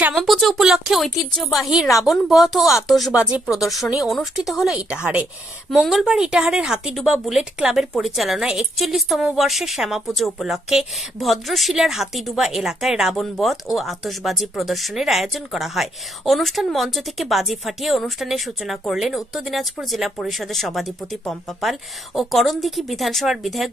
শ্যামাপুজো উপলক্ষে ঐতিহ্যবাহী রাবণ বধ ও আতশবাজি প্রদর্শনী অনুষ্ঠিত হল ইটাহারে। মঙ্গলবার ইটাহারের হাতিডুবা বুলেট ক্লাবের পরিচালনায় একচল্লিশতম বর্ষে শ্যামাপুজো উপলক্ষে ভদ্রশিলার হাতিডুবা এলাকায় রাবণ বধ ও আতশবাজি প্রদর্শনীর আয়োজন করা হয়। অনুষ্ঠান মঞ্চ থেকে বাজি ফাটিয়ে অনুষ্ঠানের সূচনা করলেন উত্তর দিনাজপুর জেলা পরিষদের সভাধিপতি পম্পা পাল ও করণদিঘি বিধানসভার বিধায়ক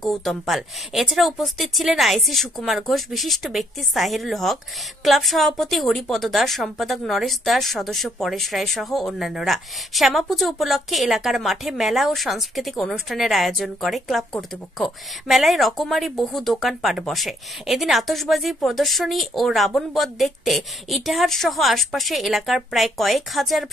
গৌতম পাল। এছাড়া উপস্থিত ছিলেন আইসি সুকুমার ঘোষ, বিশিষ্ট ব্যক্তি সাহিরুল হক, ক্লাব সভাপতি হরিপদ দাস সম্পাদক নরেশ দাস, সদস্য পরেশ রায় সহ অন্যান্যরা। শ্যামাপুজো উপলক্ষে এলাকার মাঠে মেলা ও সাংস্কৃতিক অনুষ্ঠানের আয়োজন করে ক্লাব কর্তৃপক্ষ। মেলায় রকমারি বহু দোকানপাট বসে। এদিন আতশবাজি প্রদর্শনী ও রাবণবধ দেখতে ইটাহার সহ আশপাশে এলাকার প্রায় কয়েক হাজার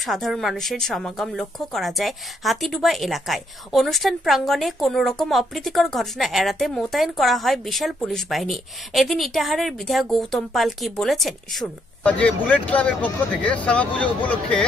সাধারণ মানুষের সমাগম লক্ষ্য করা যায় হাতিডুবা এলাকায়। অনুষ্ঠান প্রাঙ্গণে কোন রকম অপ্রীতিকর ঘটনা এড়াতে মোতায়েন করা হয় বিশাল পুলিশ বাহিনী। এদিন ইটাহারের বিধায়ক গৌতম পাল কি বলেছেন শুনুন। যে বুলেট ক্লাবের পক্ষ থেকে শ্যামা পুজো উপলক্ষে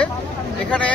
এখানে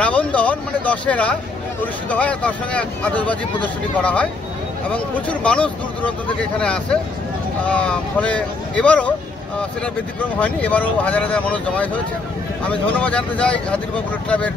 রাবণ দহন মানে দশেরা অনুষ্ঠিত হয় আর তার সঙ্গে আতশবাজি প্রদর্শনী করা হয় এবং প্রচুর মানুষ দূর দূরান্ত থেকে এখানে আসে। ফলে এবারও সেটা ব্যতিক্রম হয়নি এবারও হাজার হাজার মানুষ জমায়েত হয়েছে। আমি ধন্যবাদ জানাতে চাই হাতিরবা বুলেট ক্লাবের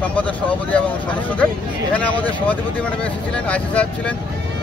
সম্পাদক সভাপতি এবং সদস্যদের। এখানে আমাদের সভাধিপতি ম্যাডাম এসেছিলেন আইসি সাহেব ছিলেন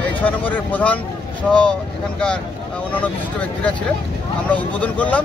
এই ছয় নম্বরের প্রধান সহ এখানকার অন্যান্য বিশিষ্ট ব্যক্তিরা ছিলেন। আমরা উদ্বোধন করলাম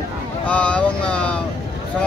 এবং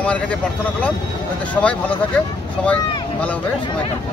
মায়ের কাছে প্রার্থনা করলাম যাতে সবাই ভালো থাকে সবাই ভালোভাবে সময় কাটে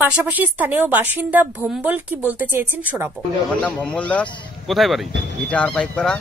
পাশাপাশি স্থানীয় বাসিন্দা ভম্বল কি বলতে চেয়েছেন শোনাবো। আমার নাম ভম্বল দাস। কোথায় বাড়ি? ইটা আর পাইকপাড়া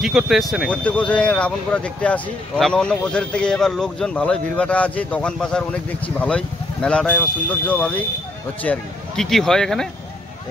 কি করতে এসছেন প্রত্যেক বছর রাবণপুরা দেখতে আসি। অন্য অন্য বছরের থেকে এবার লোকজন ভালোই ভিড়ভাটা আছে দোকান বাজার অনেক দেখছি ভালোই। মেলাটা এবার সৌন্দর্যভাবেই হচ্ছে আর কি। কি কি হয় এখানে?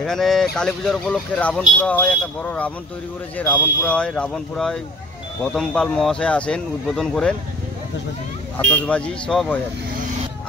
এখানে কালী পূজার উপলক্ষে রাবণপুরা হয় একটা বড় রাবণ তৈরি করেছে রাবণপুরা হয় রাবণপুরা হয় গৌতম পাল মহাশয় আসেন উদ্বোধন করেন। আতসবাজি সব হয় আর কি।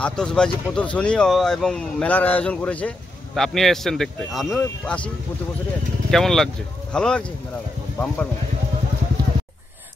আতসবাজি প্রদর্শনী এবং মেলার আয়োজন করেছে। তা আপনি এসছেন দেখতে? আমিও আসি প্রতি বছরই। কেমন লাগছে? ভালো লাগছে আয়োজন বাম্পার মেলা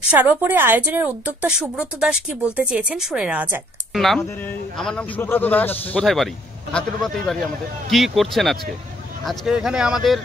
সর্বোপরি আয়োজনের উদ্যোক্তা সুব্রত দাস কি বলতে চেয়েছেন শুনে নেওয়া যাক। নাম? আমার নাম সুব্রত দাস। কোথায় বাড়ি? হাতিরুবাতেই বাড়ি আমাদের। কি করছেন আজকে? আজকে এখানে আমাদের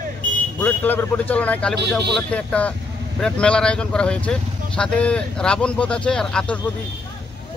বুলেট ক্লাবের পরিচালনায় কালী পূজা উপলক্ষে একটা বিরাট মেলার আয়োজন করা হয়েছে। সাথে রাবণ বোধ আছে আর আতসবাজি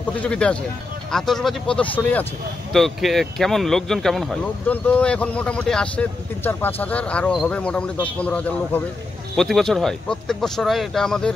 প্রতিযোগিতা আছে। আতসবাজি প্রদর্শনী আছে। তো কে- কেমন লোকজন কেমন হয়? লোকজন তো এখন মোটামুটি আসছে তিন চার পাঁচ হাজার আরও হবে মোটামুটি দশ পনেরো হাজার লোক হবে। প্রতি বছর হয়? প্রত্যেক বছর হয় এটা আমাদের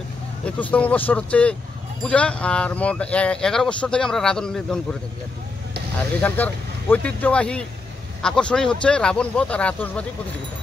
একুশতম বছর হচ্ছে পূজা আর মোট এগারো বছর থেকে আমরা রাধন নির্ধারণ করে থাকি আর কি। আর এখানকার ঐতিহ্যবাহী আকর্ষণই হচ্ছে রাবণ বধ আর আতসবাজি প্রতিযোগিতা।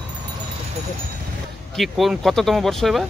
কি কোন কততম বর্ষ এবার?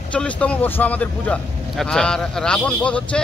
একচল্লিশতম বর্ষ আমাদের পূজা। আচ্ছা। আর রাবণ বধ হচ্ছে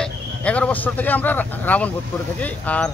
এগারো বছর থেকে আমরা রাবণ বধ করে থাকি আর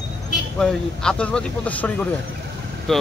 ওই আতসবাজি প্রদর্শনী করে থাকি তো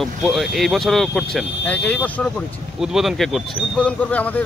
এই বছরও করছেন? হ্যাঁ, এই বছরও করেছি। উদ্বোধন কে করছে? উদ্বোধন করবে আমাদের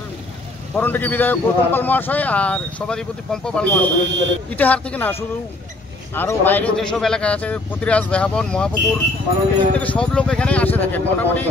করণডিকি বিধায়ক গৌতম পাল মহাশয় আর সভাধিপতি পম্প পাল মহাশয়। ইতিহার থেকে না শুধু আরও বাইরে যেসব এলাকা আছে প্রতিরাজ দেহাবন মহাপুকুর এখান থেকে সব লোক এখানে আসে থাকে মোটামুটি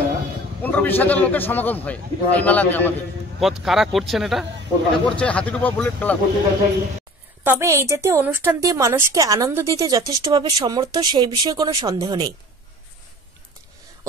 পনেরো বিশ হাজার লোকের সমাগম হয় এই মেলাতে আমাদের। কত কারা করছেন এটা? এটা করছে হাতিডুবা বুলেট ক্লাব তবে এই জাতীয় অনুষ্ঠান দিয়ে মানুষকে আনন্দ দিতে যথেষ্টভাবে সমর্থ সেই বিষয়ে কোনো সন্দেহ নেই।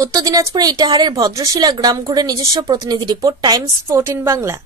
উত্তর দিনাজপুরে ইটাহারের ভদ্রশিলা গ্রাম ঘুরে নিজস্ব প্রতিনিধি রিপোর্ট টাইমস ফোরটিন বাংলা।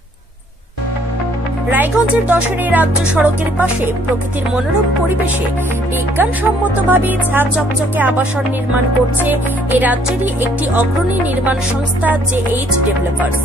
রায়গঞ্জের দশের রাজ্য সড়কের পাশে প্রকৃতির মনোরম পরিবেশে বিজ্ঞানসম্মতভাবে ঝাঁ চকচকে আবাসন নির্মাণ করছে এ রাজ্যেরই একটি অগ্রণী নির্মাণ সংস্থা জে এইচ ডেভেলপার্স।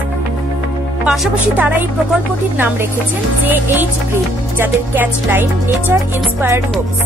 পাশাপাশি তারা এই প্রকল্পটির নাম রেখেছেন জে এইচ গ্রিন যাদের catch line nature inspired homes,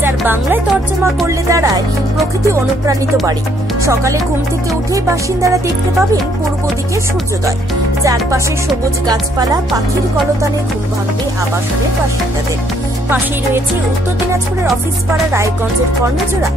যার বাংলায় তর্জমা করলে দাঁড়ায় প্রকৃতি অনুপ্রাণিত বাড়ি। সকালে ঘুম থেকে উঠেই বাসিন্দারা দেখতে পাবেন পূর্ব দিকে সূর্যোদয়। চারপাশে সবুজ গাছপালা, পাখির কলতানে ঘুম ভাঙবে আবাসনের বাসিন্দাদের। পাশেই রয়েছে উত্তর দিনাজপুরের অফিস পাড়া রায়গঞ্জের কর্ণজোড়া।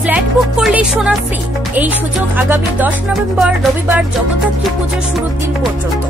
ফ্ল্যাট বুক করলেই সোনা ফ্রি এই সুযোগ আগামী দশ নভেম্বর রবিবার জগদ্ধাত্রী পুজোর শুরুর দিন পর্যন্ত।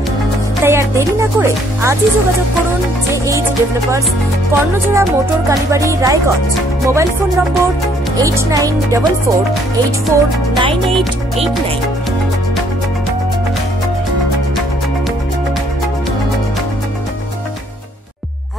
তাই আর দেরি না করে আজই যোগাযোগ করুন J H developers Karnajora motor Kalibari Raiganj mobile phone number eight nine double four eight four nine eight eight nine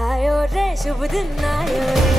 आयो रे शुभ दिन आयो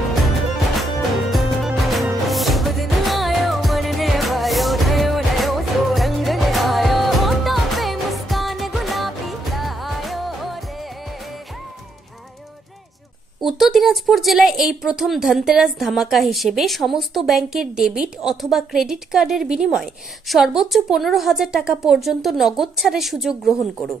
এই প্রথম ধনতেরাস ধামাকা হিসেবে সমস্ত ব্যাংকের ডেবিট অথবা ক্রেডিট কার্ডের বিনিময়ে সর্বোচ্চ পনেরো হাজার টাকা পর্যন্ত নগদ ছাড়ের সুযোগ গ্রহণ করুন।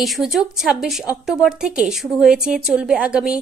এই সুযোগ ছাব্বিশ অক্টোবর থেকে শুরু হয়েছে, চলবে আগামী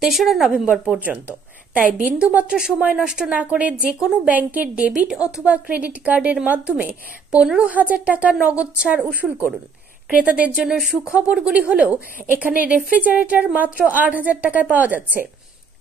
তেসরা নভেম্বর পর্যন্ত। তাই বিন্দুমাত্র সময় নষ্ট না করে যে কোনো ব্যাংকের ডেবিট অথবা ক্রেডিট কার্ডের মাধ্যমে পনেরো হাজার টাকা নগদ ছাড় উসুল করুন। ক্রেতাদের জন্য সুখবরগুলি হলেও এখানে রেফ্রিজারেটর মাত্র আট হাজার টাকায় পাওয়া যাচ্ছে।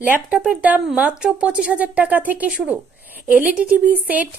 ল্যাপটপের দাম মাত্র পঁচিশ হাজার টাকা থেকে শুরু। এলইডি টিভি সেট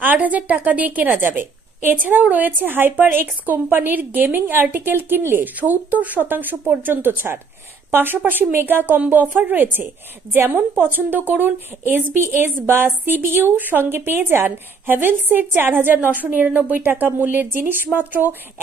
আট হাজার টাকা দিয়ে কেনা যাবে। এছাড়াও রয়েছে হাইপার এক্স কোম্পানির গেমিং আর্টিকেল কিনলে সত্তর শতাংশ পর্যন্ত ছাড়। পাশাপাশি মেগা কম্বো অফার রয়েছে। যেমন পছন্দ করুন এসবিএস বা সিবিইউ সঙ্গে পেয়ে যান হ্যাভেলসের চার হাজার নশো নিরানব্বই টাকা মূল্যের জিনিস মাত্র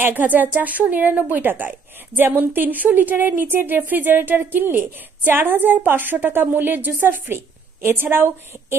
এক হাজার চারশো নিরানব্বই টাকায়। যেমন তিনশো লিটারের নিচের রেফ্রিজারেটর কিনলে চার হাজার পাঁচশো টাকা মূল্যের জুসার ফ্রি। এছাড়াও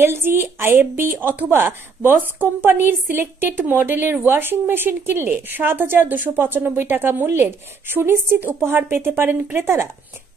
এলজি, আইএফবি অথবা বস কোম্পানির সিলেক্টেড মডেলের ওয়াশিং মেশিন কিনলে সাত হাজার দুশো পঁচানব্বই টাকা মূল্যের সুনিশ্চিত উপহার পেতে পারেন ক্রেতারা।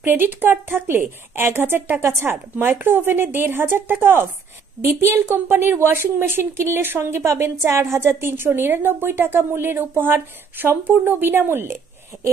ক্রেডিট কার্ড থাকলে এক হাজার টাকা ছাড়, মাইক্রো ওভেনে দেড় হাজার টাকা অফ। বিপিএল কোম্পানির ওয়াশিং মেশিন কিনলে সঙ্গে পাবেন চার হাজার তিনশো নিরানব্বই টাকা মূল্যের উপহার সম্পূর্ণ বিনামূল্যে।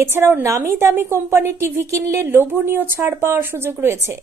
এছাড়াও নামি দামি কোম্পানি টিভি কিনলে লোভনীয় ছাড় পাওয়ার সুযোগ রয়েছে।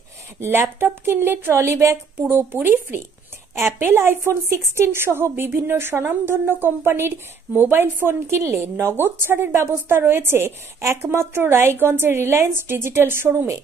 ল্যাপটপ কিনলে ট্রলি ব্যাগ পুরোপুরি ফ্রি। অ্যাপেল আইফোন সিক্সটিন সহ বিভিন্ন স্বনামধন্য কোম্পানির মোবাইল ফোন কিনলে নগদ ছাড়ের ব্যবস্থা রয়েছে একমাত্র রায়গঞ্জের রিলায়েন্স ডিজিটাল শোরুমে।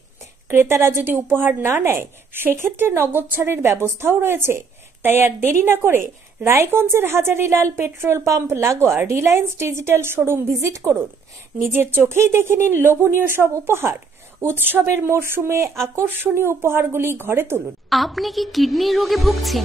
ক্রেতারা যদি উপহার না নেয়, সেক্ষেত্রে নগদ ছাড়ের ব্যবস্থাও রয়েছে। তাই আর দেরি না করে রায়গঞ্জের হাজারিলাল পেট্রোল পাম্প লাগোয়া রিলায়েন্স ডিজিটাল শোরুম ভিজিট করুন। নিজের চোখেই দেখে নিন লোভনীয় সব উপহার। উৎসবের মরশুমে আকর্ষণীয় উপহারগুলি ঘরে তুলুন। আপনি কি কিডনির রোগে ভুগছেন?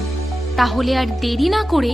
তাহলে আর দেরি না করে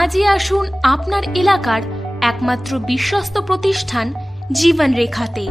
আজই আসুন আপনার এলাকার একমাত্র বিশ্বস্ত প্রতিষ্ঠান জীবন রেখাতে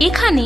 এখানে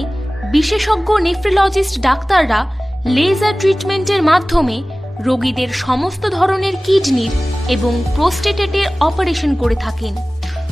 বিশেষজ্ঞ নেফ্রোলজিস্ট ডাক্তাররা লেজার ট্রিটমেন্টের মাধ্যমে রোগীদের সমস্ত ধরনের কিডনির এবং প্রোস্টেটেটের অপারেশন করে থাকেন।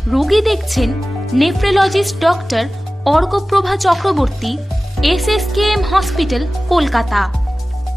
রোগী দেখছেন nephrologist doctor Arkaprava Chakraborty S S K M hospital, Kolkata.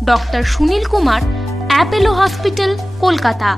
Doctor Sunil Kumar, Apollo hospital, Kolkata.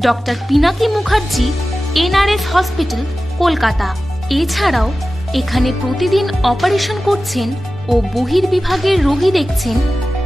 Doctor Pinaki Mukherjee, NRS hospital, Kolkata. এছাড়াও এখানে প্রতিদিন অপারেশন করছেন ও বহির্বিভাগের রোগী দেখছেন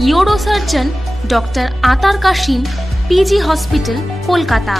ইউরোসার্জন ডক্টর আতার কাশিম পিজি হসপিটাল, কলকাতা।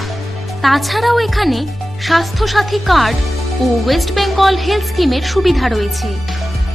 তাছাড়াও এখানে স্বাস্থ্যসাথী কার্ড ও ওয়েস্ট বেঙ্গল হেলথ স্কিমের সুবিধা রয়েছে।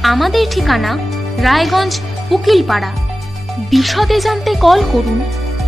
আমাদের ঠিকানা রায়গঞ্জ, উকিলপাড়া। বিশদে জানতে কল করুন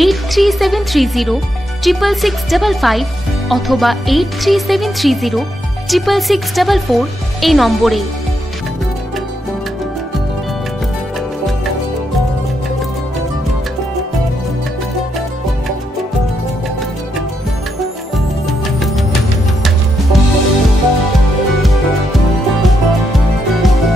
eight three seven three zero triple six double five অথবা eight three seven three zero triple six double four এই নম্বরে।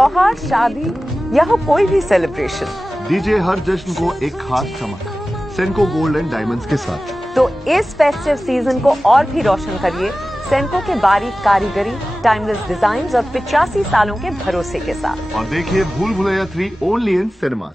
त्योहार शादी या हो कोई भी सेलिब्रेशन दीजिए हर जश्न को एक खास चमक सेंको गोल्ड एंड डायमंड्स के साथ तो इस फेस्टिव सीजन को और भी रोशन करिए सेंको के बारीक कारीगरी टाइमलेस डिजाइन और पिचासी सालों के भरोसे के साथ और देखिए Bhool Bhulaiyaa three only in cinema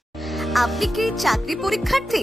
আপনি কি চাকরি পরীক্ষার্থী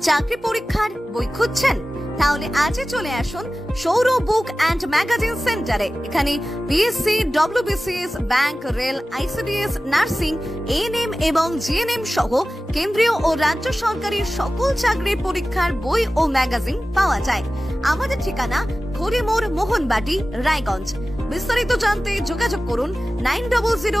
চাকরি পরীক্ষার বই খুঁজছেন তাহলে আজই চলে আসুন সৌর বুক অ্যান্ড ম্যাগাজিন সেন্টারে। এখানে BSc WBCS bank, rail ICDS nursing ANM এবং জিএনএম সহ কেন্দ্রীয় ও রাজ্য সরকারের সকল চাকরির পরীক্ষার বই ও ম্যাগাজিন পাওয়া যায়। আমাদের ঠিকানা খড়িমোড় মোহনবাটি, রায়গঞ্জ। বিস্তারিত জানতে যোগাযোগ করুন nine double zero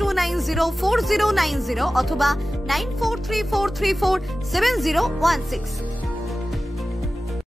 two nine zero four zero nine zero অথবা nine four three four three four seven zero one six.